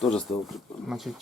Тоже стал. Значит,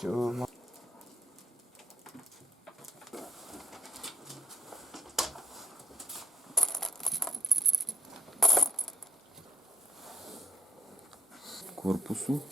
корпусу.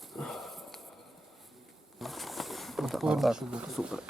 Вот а, так. Супер.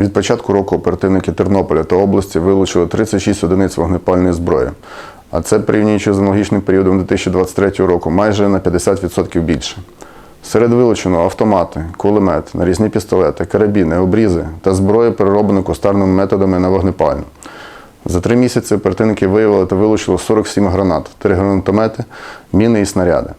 Від початку року оперативники Тернополя та області вилучили 36 одиниць вогнепальної зброї. А це порівнюючи з аналогічним періодом 2023 року, майже на 50% більше. Серед вилученого автомати, кулемет, нарізні пістолети, карабіни, обрізи та зброю, перероблену кустарними методами на вогнепальну. За три місяці оперативники виявили та вилучили 47 гранат, три гранатомети, міни і снаряди.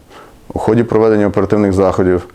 У ході проведення оперативних заходів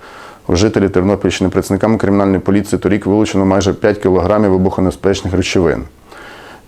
жителі Тернопільщини працівниками кримінальної поліції торік вилучено майже 5 кілограмів вибухонебезпечних речовин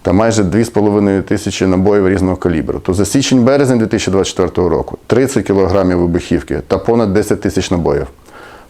та майже 2,5 тисячі набоїв різного калібру. То за січень-березень 2024 року 30 кілограмів вибухівки та понад 10 тисяч набоїв.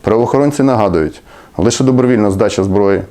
Правоохоронці нагадують, лише добровільна здача зброї,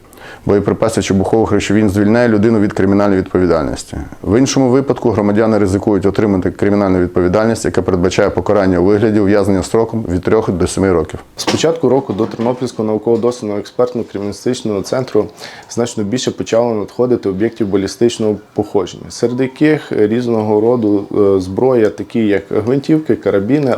боєприпасів чи вибухових речовин звільняє людину від кримінальної відповідальності. В іншому випадку громадяни ризикують отримати кримінальну відповідальність, яка передбачає покарання у вигляді ув'язнення строком від 3 до 7 років. З початку року до Тернопільського науково-дослідного експертно криміналістичного центру значно більше почало надходити об'єктів балістичного походження, серед яких різного роду е, зброя, такі як гвинтівки, карабіни,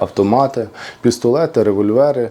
автомати, пістолети, револьвери,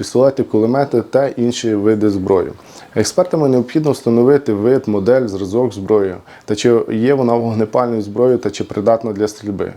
пістолети, кулемети та інші види зброї. Експертами необхідно встановити вид, модель, зразок зброї та чи є вона вогнепальною зброєю та чи придатна для стрільби.